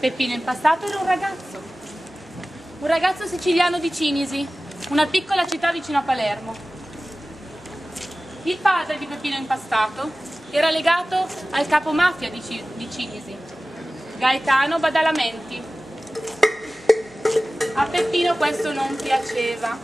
Peppino Impastato era un ragazzo, un ragazzo siciliano di Cinisi, una piccola città vicino a Palermo. Il padre di Peppino Impastato era legato al capo mafia di, C- di Cinisi, Gaetano Badalamenti. A Peppino questo non piaceva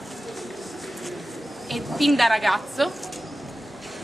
e fin da ragazzo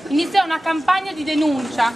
iniziò una campagna di denuncia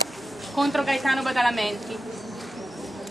contro Gaetano Badalamenti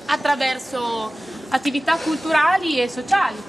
attraverso attività culturali e sociali.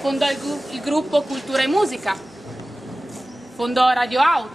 Fondò il, gru- il gruppo Cultura e Musica, fondò Radio Out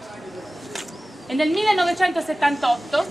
e nel 1978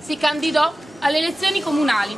si candidò alle elezioni comunali.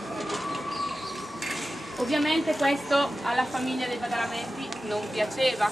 Ovviamente questo alla famiglia dei Badalamenti non piaceva.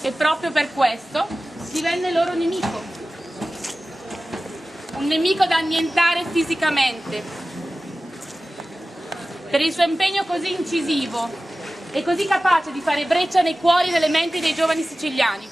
E proprio per questo divenne loro nemico. Un nemico da annientare fisicamente. Per il suo impegno così incisivo e così capace di fare breccia nei cuori e nelle menti dei giovani siciliani.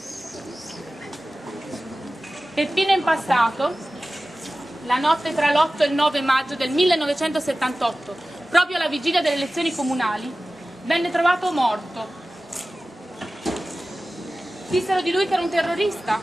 Peppino Impastato, la notte tra l'8 e il 9 maggio del 1978, proprio alla vigilia delle elezioni comunali, venne trovato morto. Dissero di lui che era un terrorista,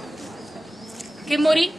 che morì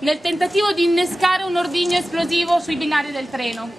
nel tentativo di innescare un ordigno esplosivo sui binari del treno.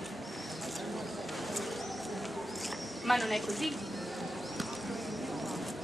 Ma non è così.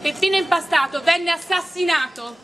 Peppino Impastato venne assassinato.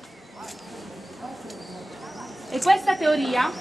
E questa teoria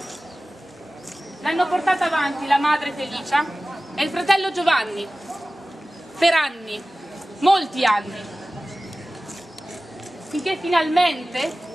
l'hanno portata avanti la madre Felicia e il fratello Giovanni per anni, molti anni, finché finalmente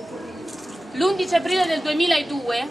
l'11 aprile del 2002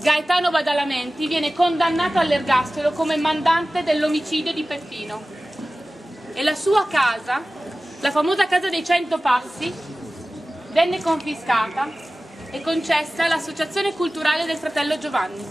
Gaetano Badalamenti viene condannato all'ergastolo come mandante dell'omicidio di Peppino e la sua casa, la famosa casa dei Cento Passi, venne confiscata e concessa all'Associazione Culturale del Fratello Giovanni.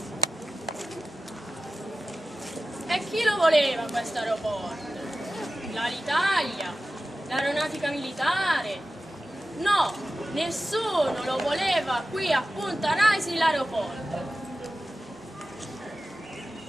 E chi lo voleva questo aeroporto? L'Alitalia? L'aeronautica militare? No, nessuno lo voleva qui a Punta Raisi l'aeroporto.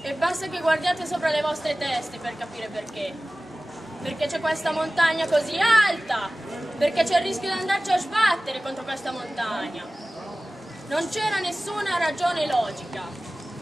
E basta che guardiate sopra le vostre teste per capire perché. Perché c'è questa montagna così alta, perché c'è il rischio di andarci a sbattere contro questa montagna. Non c'era nessuna ragione logica,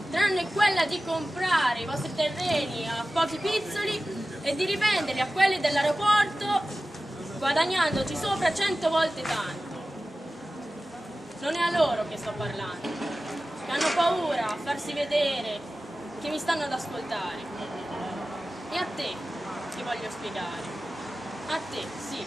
tranne quella di comprare i vostri terreni a pochi pizzoli e di rivenderli a quelli dell'aeroporto guadagnandoci sopra cento volte tanto. Non è a loro che sto parlando, che hanno paura a farsi vedere, che mi stanno ad ascoltare. E a te ti voglio spiegare. A te, sì.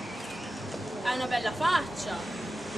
Hai una bella faccia,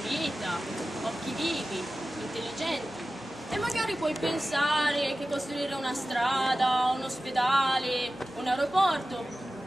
vita, occhi vivi, intelligenti. E magari puoi pensare che costruire una strada, un ospedale, un aeroporto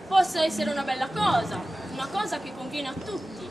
possa essere una bella cosa, una cosa che conviene a tutti.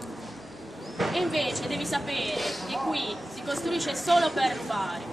E invece devi sapere che qui si costruisce solo per fare,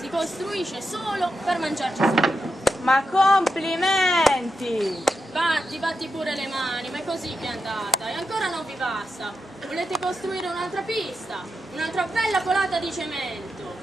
si costruisce solo per mangiarci sopra. Ma complimenti! Batti, batti pure le mani, ma è così che è andata. E ancora non vi basta. Volete costruire un'altra pista, un'altra bella colata di cemento.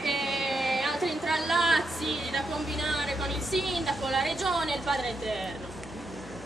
E altri intrallazzi da combinare con il sindaco, la regione e il Padre Eterno.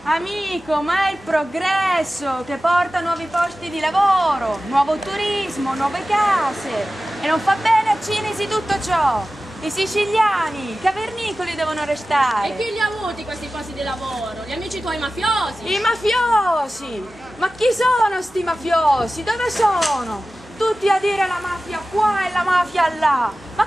Amico, ma è il progresso che porta nuovi posti di lavoro, nuovo turismo, nuove case. E non fa bene a Cinisi tutto ciò. I siciliani, i cavernicoli devono E restare. chi li ha avuti questi posti di lavoro? Gli amici tuoi mafiosi? I mafiosi! Ma chi sono sti mafiosi? Dove sono? Tutti a dire la mafia qua e la mafia là. Ma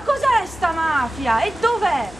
cos'è sta mafia? E dov'è?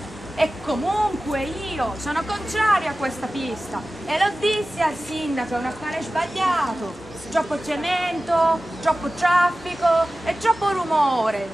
E comunque io sono contraria a questa pista e lo dissi al sindaco, è un affare sbagliato. Troppo cemento, troppo traffico e troppo rumore.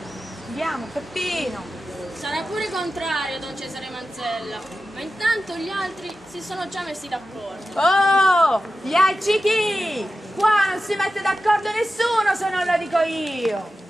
Andiamo, Peppino. Sarà pure contrario, don Cesare Manzella. Ma intanto gli altri si sono già messi d'accordo. Oh, gli altri chi? Qua non si mette d'accordo nessuno se non lo dico io.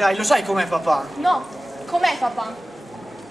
Dai, lo sai com'è papà? No, com'è papà?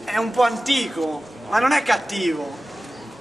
È un po' antico, ma non è cattivo.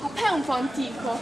Papà è un po' antico.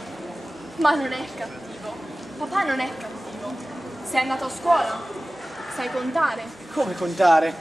Ma non è cattivo. Papà non è cattivo. Sei andato a scuola? Sai contare? Come contare?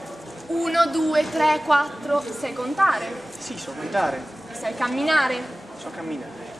1, 2, 3, 4. Sai contare? Sì, so contare. Sai camminare? So camminare.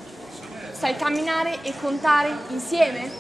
Sai camminare e contare insieme?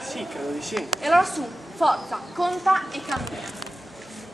Sì, credo di sì. E allora su, forza, conta e cammina.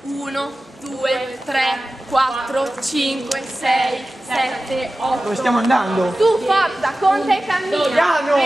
1, 2, 3, 4, 5, 6, 7, 8. Dove stiamo andando? Tu forza, conta e cammina. Piano!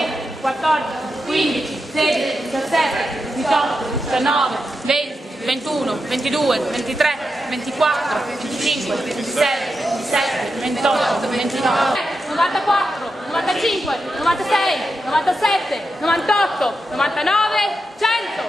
14, 15, 16, 17, 18, 19, 20, 21, 22, 23, 24, 25, 26, 27, 28, 29, 94, 95, 96, 97, 98, 99, 100.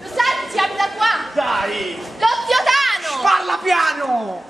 Lo sai, ci abita qua. Dai! Lo zio Tano. Parla piano!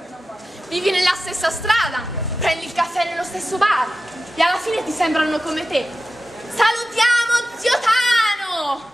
Vivi nella stessa strada, prendi il caffè nello stesso bar e alla fine ti sembrano come te. Salutiamo zio Tano!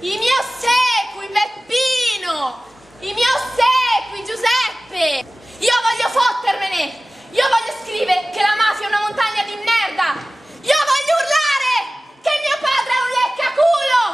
I miei ossequi Peppino! I miei ossequi Giuseppe! Io voglio fottermene! Io voglio scrivere che la mafia è una montagna di merda! Io voglio urlare che mio padre è un leccaculo!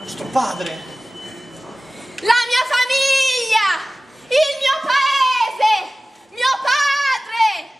Nostro padre! La mia famiglia! Il mio paese! Mio padre!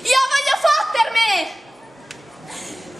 Io voglio fottermene!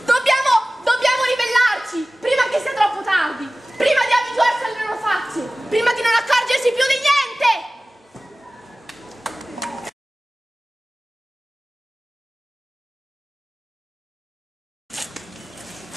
Dobbiamo, dobbiamo ribellarci prima che sia troppo tardi, prima di abituarsi alle loro facce, prima di non accorgersi più di niente!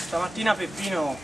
Stamattina Peppino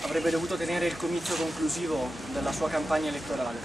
avrebbe dovuto tenere il comizio conclusivo della sua campagna elettorale.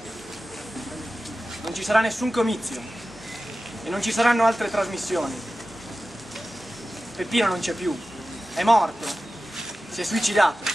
Non ci sarà nessun comizio e non ci saranno altre trasmissioni. Peppino non c'è più, è morto, si è suicidato.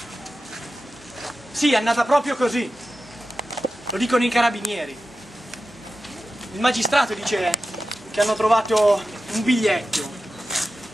Sì, è andata proprio così. Lo dicono i carabinieri. Il magistrato dice che hanno trovato un biglietto.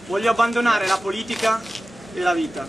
Voglio abbandonare la politica e la vita.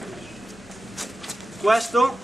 Questo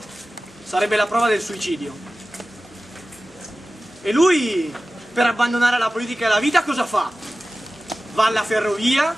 sarebbe la prova del suicidio. E lui, per abbandonare la politica e la vita, cosa fa? Va alla ferrovia,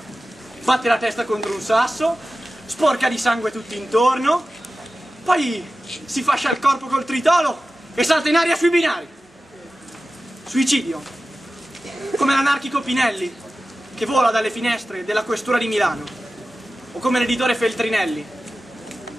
batte la testa contro un sasso, sporca di sangue tutto intorno, poi si fascia il corpo col tritolo e salta in aria sui binari. Suicidio. Come l'anarchico Pinelli, che vola dalle finestre della questura di Milano o come l'editore Feltrinelli,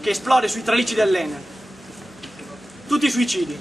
che esplode sui tralicci dell'Enel. Tutti suicidi.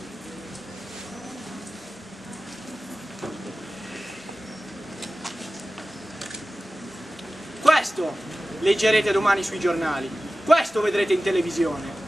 Questo leggerete domani sui giornali, questo vedrete in televisione.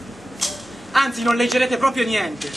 Anzi, non leggerete proprio niente,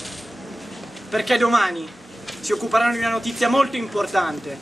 perché domani si occuperanno di una notizia molto importante,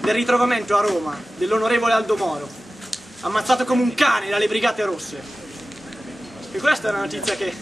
del ritrovamento a Roma dell'onorevole Aldo Moro, ammazzato come un cane dalle Brigate Rosse. E questa è una notizia che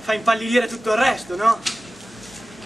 fa impallidire tutto il resto, no?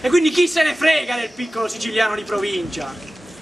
E quindi chi se ne frega del piccolo siciliano di provincia?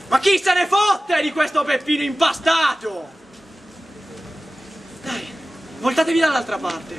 Ma chi se ne fotte di questo Peppino impastato? Dai, voltatevi dall'altra parte.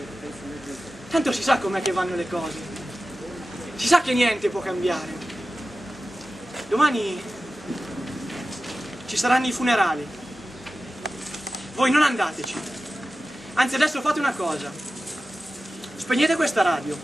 Tanto si sa com'è che vanno le cose. Si sa che niente può cambiare. Domani ci saranno i funerali. Voi non andateci. Anzi, adesso fate una cosa. Spegnete questa radio.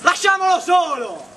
Lasciamolo solo!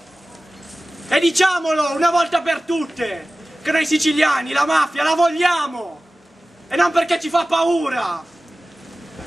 E diciamolo una volta per tutte che noi siciliani la mafia la vogliamo! E non perché ci fa paura,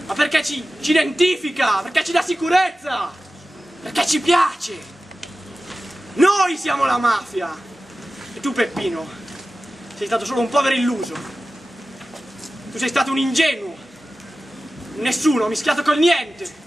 ma perché ci, ci identifica, perché ci dà sicurezza, perché ci piace. Noi siamo la mafia! E tu Peppino, sei stato solo un povero illuso. Tu sei stato un ingenuo. Nessuno, mischiato col niente.